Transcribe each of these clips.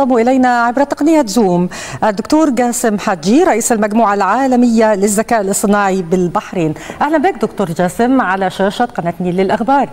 انضم إلينا عبر تقنية زوم الدكتور جاسم حجي رئيس المجموعة العالمية للذكاء الاصطناعي بالبحرين. أهلا بك دكتور جاسم على شاشة قناة نيل للأخبار.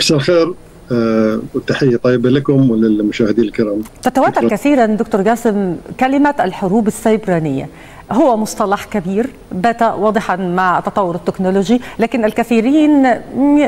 مساء الخير أه وتحيه طيبة لكم وللمشاهدين الكرام. تتواتر كثيرا دكتور جاسم كلمة الحروب السيبرانية. هو مصطلح كبير بات واضحا مع التطور التكنولوجي لكن الكثيرين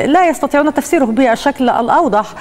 لا يستطيعون تفسيره بالشكل الأوضح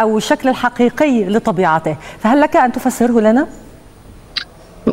أو الشكل الحقيقي لطبيعته فهل لك أن تفسره لنا؟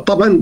طبعا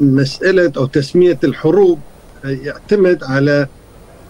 مسألة أو تسمية الحروب يعتمد على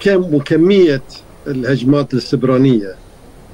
كم وكمية الهجمات السبرانية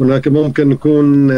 هناك ممكن يكون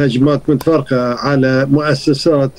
هجمات متفرقة على مؤسسات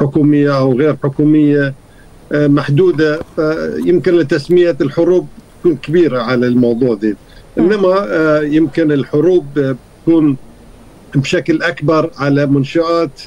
حكومية أو غير حكومية محدودة فيمكن تسمية الحروب تكون كبيرة على الموضوع ذي. إنما يمكن الحروب تكون بشكل أكبر على منشآت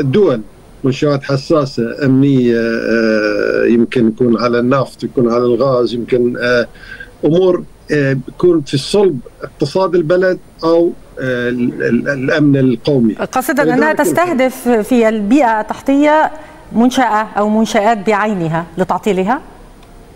دول منشآت حساسة أمنية يمكن يكون على النفط يكون على الغاز يمكن أمور يكون في صلب اقتصاد البلد أو الأمن القومي قصدا أنها تستهدف في البيئة التحتية منشآة أو منشآت بعينها لتعطيلها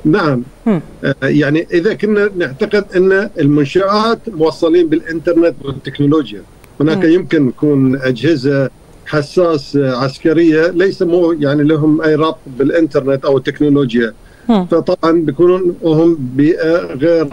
نعم م. يعني إذا كنا نعتقد أن المنشآت موصلين بالإنترنت والتكنولوجيا هناك م. يمكن يكون أجهزة حساس عسكرية ليس مو يعني لهم أي ربط بالإنترنت أو التكنولوجيا. فطبعا بيكونون وهم بيئة غير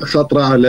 خطرة على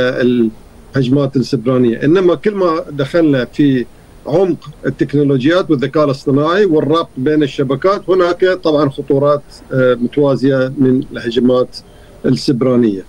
الهجمات السبرانية، إنما كل ما دخلنا في عمق التكنولوجيات والذكاء الاصطناعي والربط بين الشبكات هناك طبعا خطورات متوازية من الهجمات السبرانية.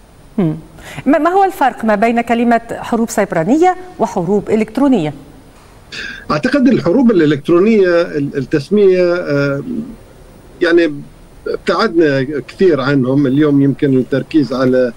ما هو الفرق ما بين كلمة حروب سيبرانية وحروب إلكترونية؟ أعتقد الحروب الإلكترونية التسمية يعني ابتعدنا كثير عنهم اليوم يمكن التركيز على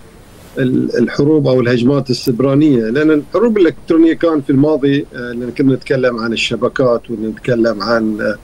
الحروب أو الهجمات السبرانية لأن الحروب الإلكترونية كان في الماضي لأن كنا نتكلم عن الشبكات ونتكلم عن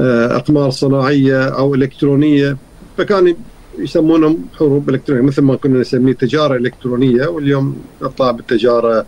أقمار صناعية أو إلكترونية فكان يسمونهم حروب إلكترونية مثل ما كنا نسميه تجارة إلكترونية واليوم نطلع بالتجارة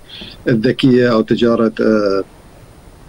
الذكية أو تجارة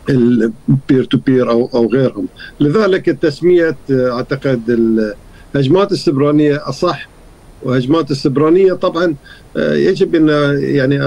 ال peer to peer أو أو غيرهم. لذلك التسمية أعتقد الهجمات السبرانية أصح وهجمات السبرانية طبعا يجب إن يعني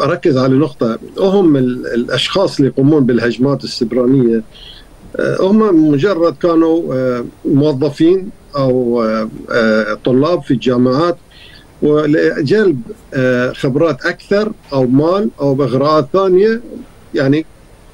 أركز على نقطة هم الأشخاص اللي يقومون بالهجمات السبرانية هم مجرد كانوا موظفين أو طلاب في الجامعات ولجلب خبرات أكثر أو مال أو باغراءات ثانية يعني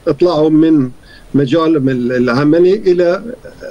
اطلعوا من مجال العملي إلى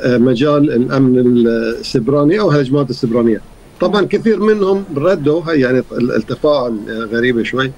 مجال الأمن السبراني أو الهجمات السبرانية. طبعا كثير منهم ردوا يعني التفاعل غريبة شوي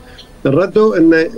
ردوا إن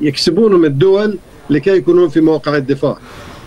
يكسبونهم الدول لكي يكونون في موقع الدفاع.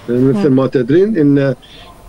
مثل ما تدرين إن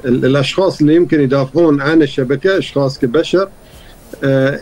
الأشخاص اللي يمكن يدافعون عن الشبكة أشخاص كبشر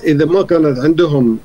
إذا ما كانت عندهم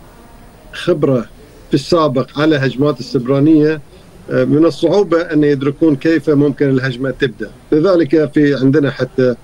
خبرة في السابق على هجمات السبرانية من الصعوبة أن يدركون كيف ممكن الهجمة تبدأ. لذلك في عندنا حتى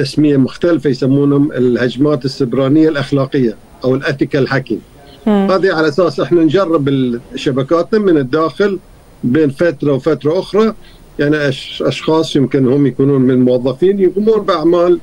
تسمية مختلفة يسمونهم الهجمات السبرانية الأخلاقية أو ال ethical hacking هذه على أساس إحنا نجرب شبكاتنا من الداخل بين فترة وفترة أخرى. يعني أشخاص يمكن هم يكونون من الموظفين يقومون بأعمال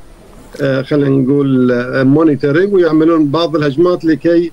خلينا نقول monitoring ويعملون بعض الهجمات لكي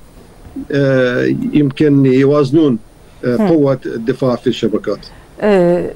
يمكن يوازنون قوة الدفاع في الشبكات.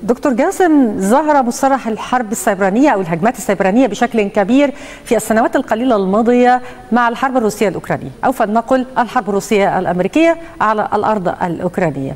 دكتور جاسم ظهر مصطلح الحرب السيبرانية أو الهجمات السيبرانية بشكل كبير في السنوات القليلة الماضية مع الحرب الروسية الأوكرانية أو فلنقل الحرب الروسية الأمريكية على الأرض الأوكرانية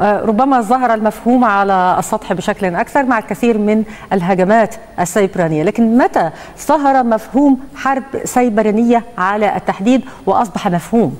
ربما ظهر المفهوم على السطح بشكل أكثر مع الكثير من الهجمات السيبرانية لكن متى ظهر مفهوم حرب سيبرانية على التحديد وأصبح مفهوم؟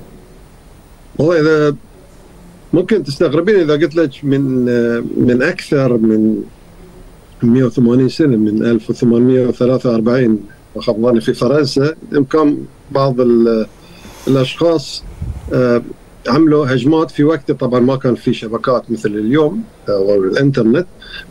والله إذا ممكن تستغربين إذا قلت لك من من أكثر من 180 سنة من 1843 وخفضاني في فرنسا كان بعض الأشخاص عملوا هجمات في وقت طبعا ما كان في شبكات مثل اليوم أو الإنترنت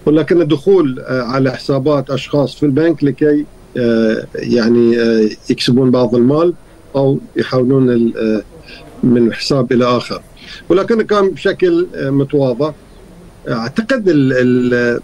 ولكن الدخول على حسابات أشخاص في البنك لكي يعني يكسبون بعض المال أو يحولون من حساب إلى آخر. ولكن كان بشكل متواضع. أعتقد ال ال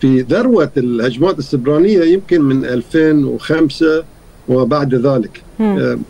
في ذروة الهجمات السبرانية يمكن من 2005 وبعد ذلك.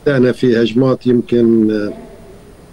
بدأنا في هجمات يمكن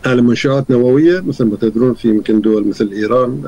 على منشآت نووية مثل ما تدرون في يمكن دول مثل إيران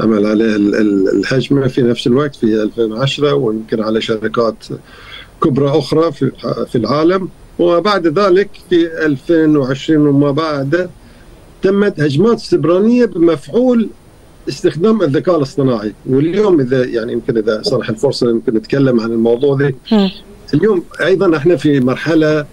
عمل عليه الهجمة في نفس الوقت في 2010 ويمكن على شركات كبرى أخرى في في العالم. وبعد ذلك في 2020 وما بعد تمت هجمات استبرانية بمفعول استخدام الذكاء الاصطناعي. واليوم إذا يعني يمكن إذا صرح الفرصة يمكن نتكلم عن الموضوع ذي. اليوم أيضا إحنا في مرحلة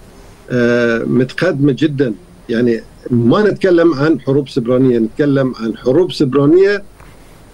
متقدمة جدا. يعني ما نتكلم عن حروب سبرانيه نتكلم عن حروب سبرانيه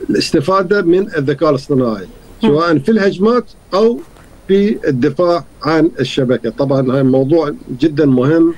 الاستفادة من الذكاء الاصطناعي سواء في الهجمات أو في الدفاع عن الشبكة. طبعا هذا الموضوع جدا مهم.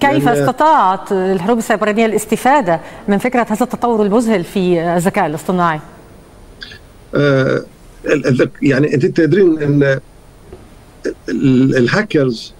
كيف استطاعت الحروب السيبرانية الاستفادة من فكرة هذا التطور المذهل في الذكاء الاصطناعي؟ آه يعني أنت تدرين إن الهاكرز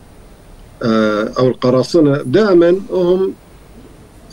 آه أو القراصنة دائما هم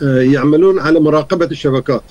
آه يعملون على مراقبة الشبكات.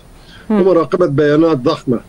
ومراقبة بيانات ضخمة.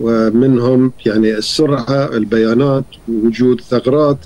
ومنهم يعني السرعة البيانات وجود ثغرات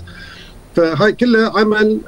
فهاي كلها عمل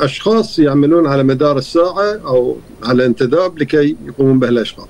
أشخاص يعملون على مدار الساعة أو على انتداب لكي يقومون بهالاشغال.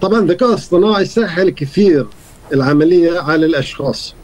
طبعا الذكاء الاصطناعي سهل كثير العملية على الأشخاص.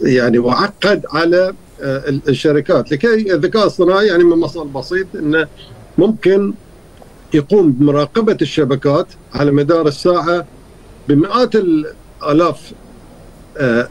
يعني وعقد على الشركات لكي الذكاء الاصطناعي يعني من مثال بسيط إنه ممكن يقوم بمراقبة الشبكات على مدار الساعة بمئات الالاف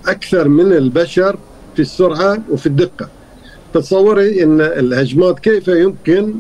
أكثر من البشر في السرعة وفي الدقة. تصوري إن الهجمات كيف يمكن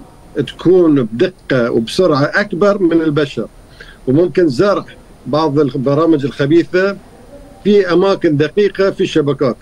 تكون بدقة وبسرعة أكبر من البشر وممكن زرع بعض البرامج الخبيثة في أماكن دقيقة في الشبكات.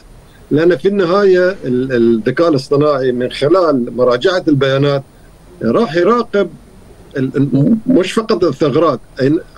لأن في النهاية الذكاء الاصطناعي من خلال مراجعة البيانات راح يراقب مش فقط الثغرات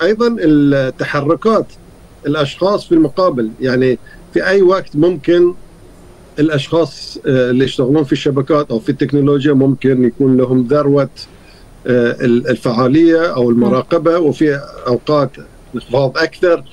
أيضا التحركات الأشخاص في المقابل يعني في أي وقت ممكن الأشخاص اللي يشتغلون في الشبكات أو في التكنولوجيا ممكن يكون لهم ذروة الفعالية أو المراقبة وفي أوقات انخفاض أكثر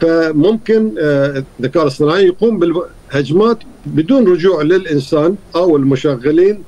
فممكن الذكاء الاصطناعي يقوم بالهجمات بدون رجوع للإنسان أو المشغلين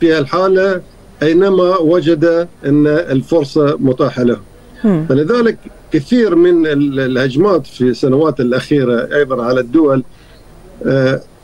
في الحاله أينما وجد أن الفرصة متاحة له. فلذلك كثير من الهجمات في السنوات الأخيرة أيضا على الدول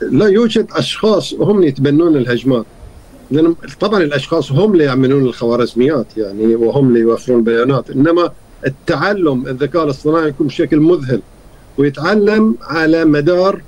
لا يوجد أشخاص هم يتبنون الهجمات. لأن طبعا الأشخاص هم اللي يعملون الخوارزميات يعني وهم اللي يوفرون بيانات. إنما التعلم الذكاء الاصطناعي يكون بشكل مذهل ويتعلم على مدار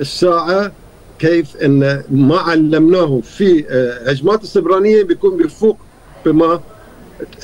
الساعة كيف إن ما علمناه في هجمات السبرانية بيكون بيفوق بما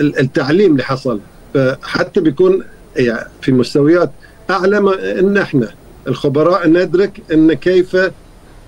التعليم اللي حصل. فحتى بيكون يعني في مستويات أعلى ما إن إحنا الخبراء ندرك إن كيف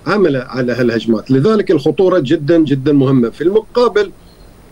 عمل على هالهجمات لذلك الخطورة جدا جدا مهمة في المقابل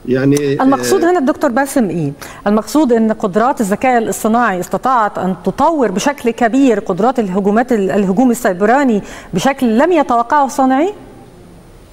يعني المقصود هنا الدكتور باسم إيه؟ المقصود إن قدرات الذكاء الاصطناعي استطاعت أن تطور بشكل كبير قدرات الهجومات الهجوم السيبراني بشكل لم يتوقعه الصانعين؟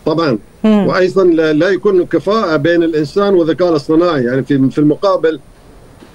طبعا مم. وأيضا لا يكون كفاءة بين الإنسان والذكاء الاصطناعي يعني في في المقابل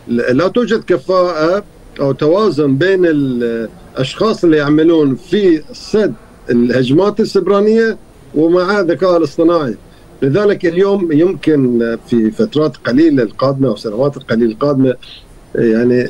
لا توجد كفاءة أو توازن بين الأشخاص اللي يعملون في صد الهجمات السبرانية ومع الذكاء الاصطناعي. لذلك اليوم يمكن في فترات قليلة القادمة أو سنوات القليلة القادمة يعني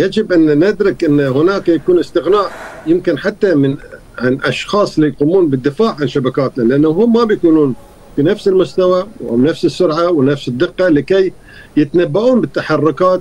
يجب أن ندرك أن هناك يكون استغناء يمكن حتى من عن أشخاص اللي يقومون بالدفاع عن شبكاتنا لأنه هم ما بيكونون في نفس المستوى ونفس السرعة ونفس الدقة لكي يتنبؤون بالتحركات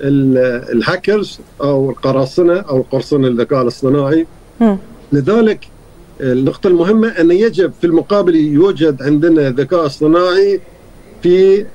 الهاكرز أو القراصنة أو قرصنة الذكاء الاصطناعي. لذلك النقطة المهمة أن يجب في المقابل يوجد عندنا ذكاء اصطناعي في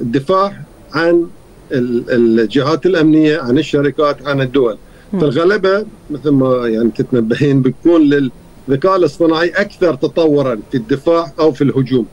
الدفاع عن الجهات الأمنية عن الشركات عن الدول. فالغلبة مثل ما يعني تتنبهين بتكون للذكاء الاصطناعي أكثر تطورا في الدفاع أو في الهجوم.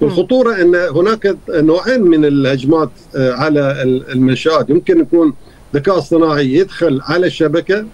والخطورة أن هناك نوعين من الهجمات على المنشآت يمكن يكون ذكاء اصطناعي يدخل على الشبكة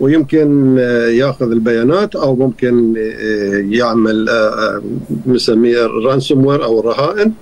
ويمكن ياخذ البيانات أو ممكن يعمل نسميه الرانسوم وير أو الرهائن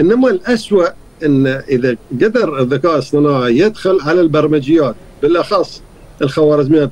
إنما الاسوء أن إذا قدر الذكاء الاصطناعي يدخل على البرمجيات بالأخص الخوارزميات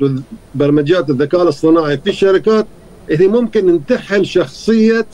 وبرمجيات الذكاء الاصطناعي في الشركات هي ممكن ننتحل شخصية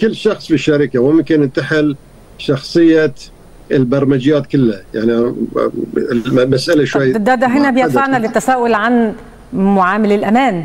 كل شخص في الشركة وممكن ننتحل شخصية البرمجيات كلها. يعني المسألة شوي ده, ده هنا بيدفعنا للتساؤل عن معامل الأمان.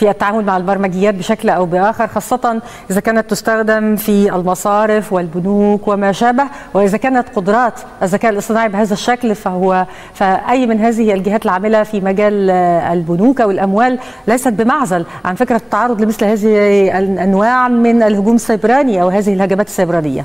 في التعامل مع البرمجيات بشكل أو بآخر خاصة إذا كانت تستخدم في المصارف والبنوك وما شابه وإذا كانت قدرات الذكاء الاصطناعي بهذا الشكل فهو فأي من هذه الجهات العاملة في مجال البنوك أو الأموال ليست بمعزل عن فكرة التعرض لمثل هذه الأنواع من الهجوم السيبراني أو هذه الهجمات السيبرانية.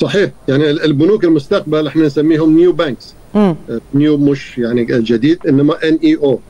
صحيح. يعني البنوك المستقبل إحنا نسميهم neo banks نيو مش يعني جديد إنما ان اي أو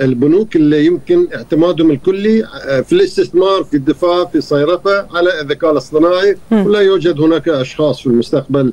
البنوك اللي يمكن اعتمادهم الكلي في الاستثمار في الدفاع في الصيرفه على الذكاء الاصطناعي ولا يوجد هناك أشخاص في المستقبل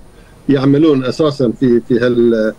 يعملون أساسا في في هال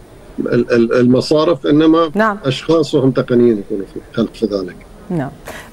المصارف إنما نعم. أشخاص وهم تقنيين يكونوا في خلق في ذلك. نعم.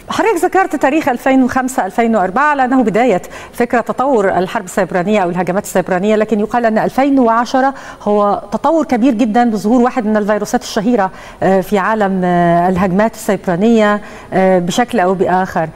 حضرتك ذكرت تاريخ 2005 2004 على أنه بداية فكرة تطور الحرب السيبرانية أو الهجمات السيبرانية لكن يقال أن 2010 هو تطور كبير جدا بظهور واحد من الفيروسات الشهيرة في عالم الهجمات السيبرانية بشكل أو بآخر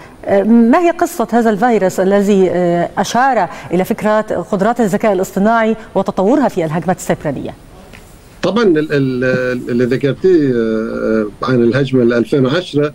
ما هي قصة هذا الفيروس الذي أشار إلى فكرة قدرات الذكاء الاصطناعي وتطورها في الهجمات السيبرانية؟ طبعا اللي ذكرتيه عن الهجمة 2010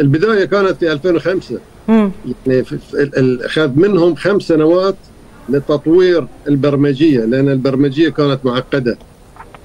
البداية كانت في 2005 مم. يعني اخذ منهم خمس سنوات لتطوير البرمجية لأن البرمجية كانت معقدة.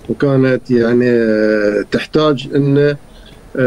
وكانت يعني تحتاج إن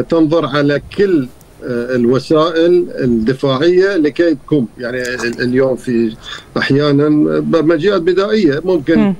تنظر على كل الوسائل الدفاعية لكي تقوم. يعني اليوم في أحيانا برمجيات بدائية. ممكن م.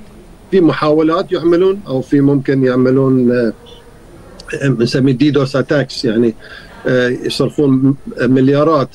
في محاولات يعملون أو في ممكن يعملون نسميه ديدوس اتاكس. يعني يصرفون مليارات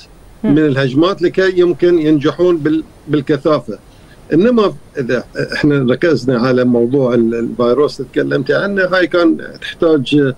من الهجمات لكي يمكن ينجحون بالكثافة. إنما إذا إحنا ركزنا على موضوع الفيروس اللي تكلمت عنه هاي كان تحتاج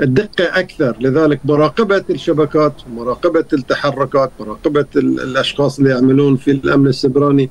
الدقة أكثر. لذلك مراقبة الشبكات مراقبة التحركات مراقبة الأشخاص اللي يعملون في الأمن السبراني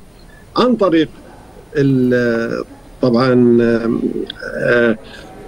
عن طريق طبعا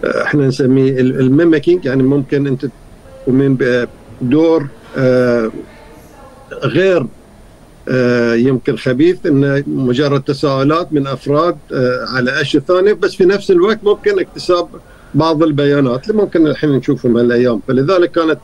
إحنا نسميه الميميكينج يعني ممكن أنت تقومين بدور غير يمكن خبيث انه مجرد تساؤلات من أفراد على أشياء ثانية بس في نفس الوقت ممكن اكتساب بعض البيانات اللي ممكن الحين نشوفهم هالأيام. فلذلك كانت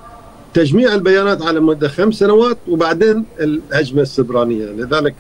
تجميع البيانات على مدة خمس سنوات وبعدين الهجمة السبرانية. لذلك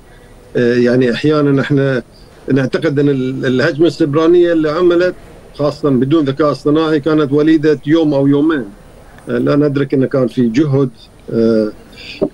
يعني أحيانا إحنا نعتقد إن الهجمة السبرانية اللي عملت خاصه بدون ذكاء اصطناعي كانت وليدة يوم أو يومين. لا ندرك انه كان في جهد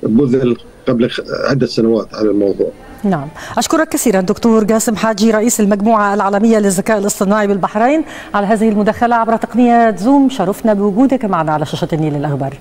بذل قبل عدة سنوات على الموضوع. نعم. أشكرك كثيرا دكتور جاسم حاجي رئيس المجموعة العالمية للذكاء الاصطناعي بالبحرين على هذه المداخلة عبر تقنية زوم شرفنا بوجودك معنا على شاشة النيل الأخبار.